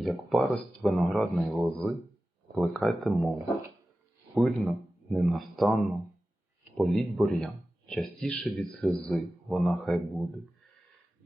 як парость виноградної лози, плекайте мову. Пильно, ненастанно, політь бур'ян, частіше від сльози вона хай буде.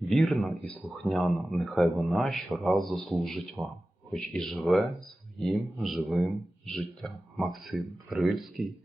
Вірно і слухняно, нехай вона щоразу служить вам, хоч і живе своїм живим життям. Максим Рильський,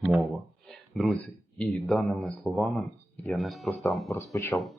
мова. Друзі, і даними словами я неспроста розпочав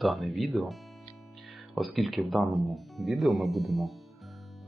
дане відео, оскільки в даному відео ми будемо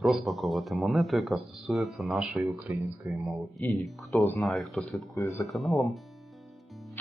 розпаковувати монету, яка стосується нашої української мови. І хто знає, хто слідкує за каналом,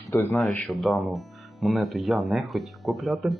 той знає, що дану монету я не хотів купляти.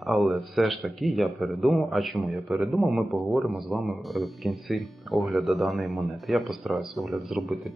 Але все ж таки я передумав. А чому я передумав, ми поговоримо з вами е, в кінці огляду даної монети. Я постараюся огляд зробити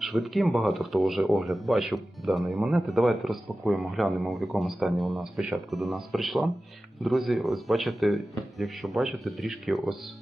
швидким. Багато хто вже огляд бачив даної монети. Давайте розпакуємо, глянемо, в якому стані вона спочатку до нас прийшла. Друзі, ось бачите, якщо бачите, трішки ось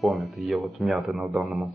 поміти є от м'ятина в даному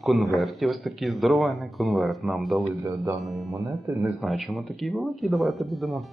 конверті. Ось такий здоровенний конверт нам дали для даної монети. Не знаю, чому такий великий. Давайте будемо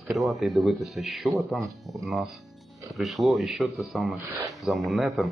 скривати і дивитися, що там у нас прийшло і що це саме за монета.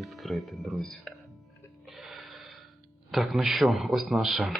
Відкрити, друзі. Так, ну що, ось наша,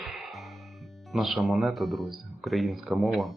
наша монета, друзі. Українська мова.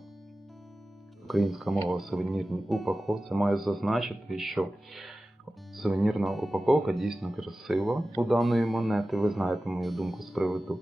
Українська мова в сувенірній упаковці. Маю зазначити, що сувенірна упаковка дійсно красива у даної монети. Ви знаєте мою думку з приводу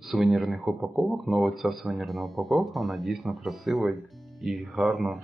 сувенірних упаковок. але ця сувенірна упаковка вона дійсно красива і гарно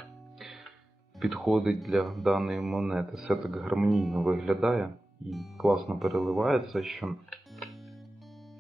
підходить для даної монети. Все так гармонійно виглядає і класно переливається, що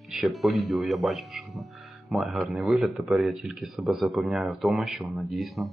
ще по відео я бачу, що вона має гарний вигляд. Тепер я тільки себе запевняю в тому, що вона дійсно,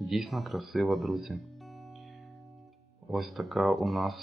дійсно красива, друзі. Ось така у нас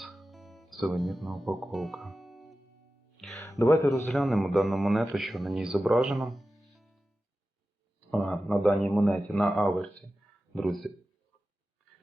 сувенірна упаковка. Давайте розглянемо дану монету, що на ній зображено. На даній монеті, на аверсі, друзі.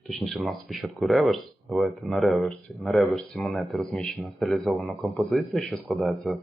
Точніше, у нас спочатку реверс. Давайте на реверсі. На реверсі монети розміщена стилізована композиція, що складається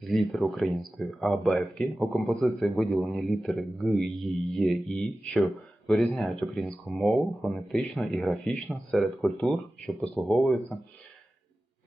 з літер української А, Б. У композиції виділені літери Г, Й, Є, І, що вирізняють українську мову фонетично і графічно серед культур, що послуговуються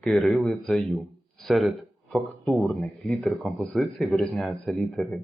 кирилицею. Серед фактурних літер композиції вирізняються літери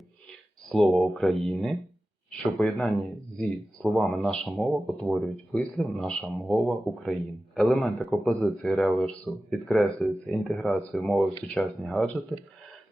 слова України, що в поєднанні зі словами наша мова утворюють вислів наша мова України. Елементи композиції реверсу підкреслюються інтеграцією мови в сучасні гаджети,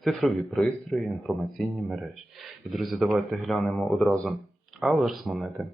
цифрові пристрої, інформаційні мережі. І, друзі, давайте глянемо одразу аверс монети.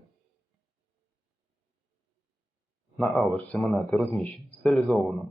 На аверсі монети розміщено стилізовано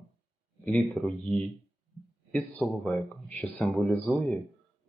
літеру «Ї» із соловейком, що символізує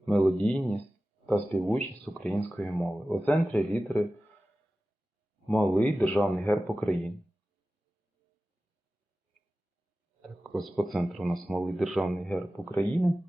мелодійність та співучість української мови. У центрі літери Малий Державний герб України. Так, ось по центру у нас Малий Державний герб України.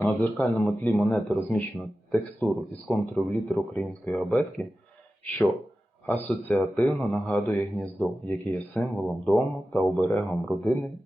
На дзеркальному тлі монети розміщено текстуру із контурів літер української абетки, що асоціативно нагадує гніздо, яке є символом дому та оберегом родини.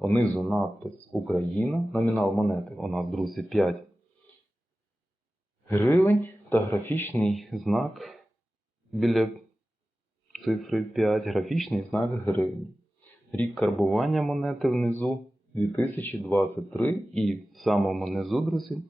Унизу надпис Україна, номінал монети у нас, друзі, 5 гривень та графічний знак біля цифри 5, графічний знак гривень. Рік карбування монети внизу 2023 і в самому низу, друзі,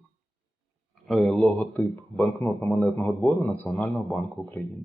е, логотип банкнотно-монетного двору Національного банку України.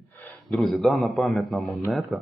Друзі, дана пам'ятна монета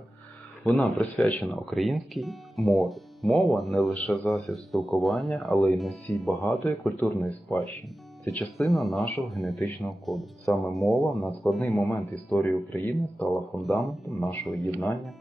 вона присвячена українській мові. Мова не лише засіб спілкування, але й носій багатої культурної спадщини. Це частина нашого генетичного коду. Саме мова в надскладний момент історії України стала фундаментом нашого єднання,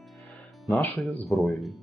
нашою зброєю.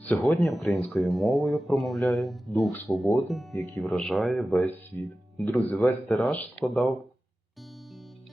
Сьогодні українською мовою промовляє дух свободи, який вражає весь світ. Друзі, весь тираж складав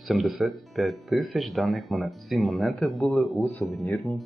75 тисяч даних монет. Всі монети були у сувенірній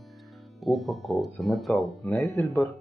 упаковці. Метал Нейзельбер.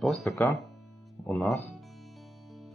Ось така у нас,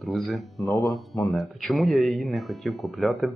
друзі, нова монета. Чому я її не хотів купляти?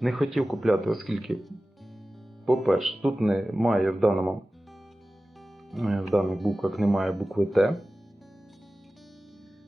Не хотів купляти, оскільки, по-перше, тут немає в даному Е, В даних буквах немає букви Т.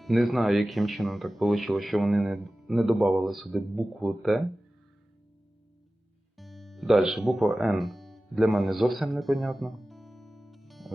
Не знаю, яким чином так вийшло, що вони не, не додавали сюди букву Т. Далі, буква Н для мене зовсім непонятна.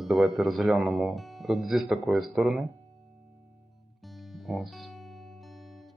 Давайте розглянемо от зі такої сторони. Ось.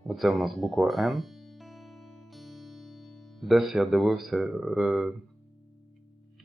Оце в нас буква Н. Десь я дивився, е,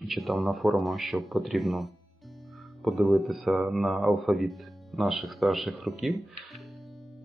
читав на форумах, що потрібно подивитися на алфавіт наших старших років.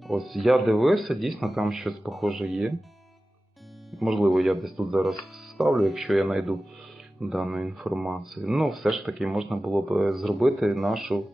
Ось я дивився, дійсно там щось похоже є. Можливо, я десь тут зараз ставлю, якщо я знайду дану інформацію. Ну, все ж таки можна було б е, зробити нашу,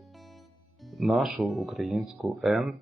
нашу українську N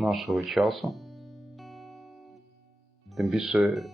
нашого часу. Тим більше,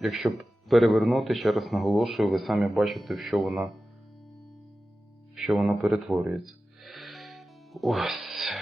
якщо перевернути, ще раз наголошую, ви самі бачите, в що вона, в що вона перетворюється. Ось.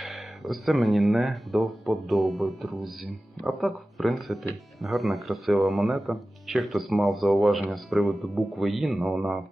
Ось це мені не до вподоби, друзі. А так, в принципі, гарна, красива монета. Ще хтось мав зауваження з приводу букви І, але на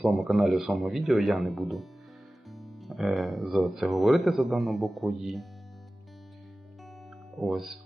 своєму каналі, у своєму відео я не буду е, за це говорити за дану букву І. Ось.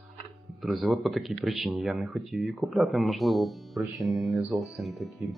Друзі, от по такій причині я не хотів її купляти. Можливо, причини не зовсім такі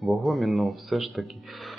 вагомі, але все ж таки.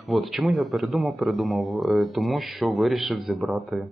От чому я передумав? Передумав, е, тому що вирішив зібрати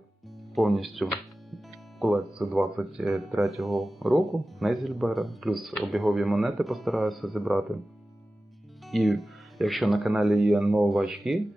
повністю колекцію 23-го року Нейзельбера, плюс обігові монети постараюся зібрати. І якщо на каналі є новачки,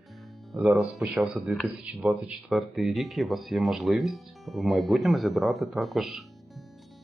зараз почався 2024 рік, і у вас є можливість в майбутньому зібрати також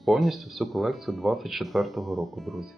повністю всю колекцію 24-го року, друзі.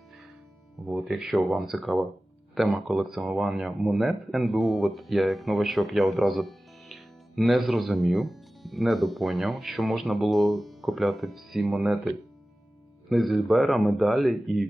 От, якщо вам цікава тема колекціонування монет НБУ, от я як новачок, я одразу не зрозумів, не допоняв, що можна було купляти всі монети Незільбера, медалі і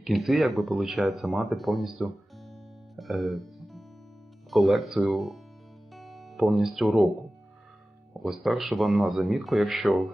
в кінці, якби виходить, мати повністю е, колекцію повністю року. Ось так, що вам на замітку, якщо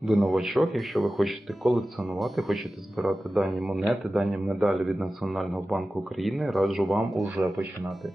ви новачок, якщо ви хочете колекціонувати, хочете збирати дані монети, дані медалі від Національного банку України, раджу вам уже починати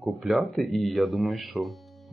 купляти, і я думаю, що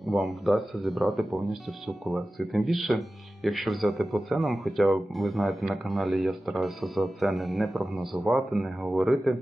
вам вдасться зібрати повністю всю колекцію. Тим більше, якщо взяти по ценам, хоча ви знаєте, на каналі я стараюся за ціни не прогнозувати, не говорити.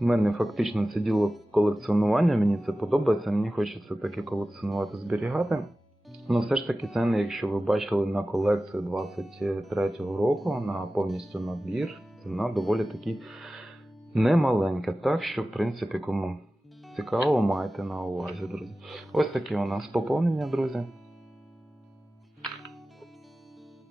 У мене фактично це діло колекціонування, мені це подобається, мені хочеться таки колекціонувати, зберігати. Ну, все ж таки, ціни, якщо ви бачили на колекцію 23-го року, на повністю набір, ціна доволі таки немаленька. Так що, в принципі, кому цікаво, маєте на увазі, друзі. Ось такі у нас поповнення, друзі.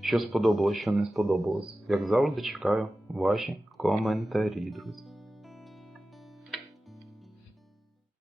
Що сподобалось, що не сподобалось. Як завжди, чекаю ваші коментарі, друзі.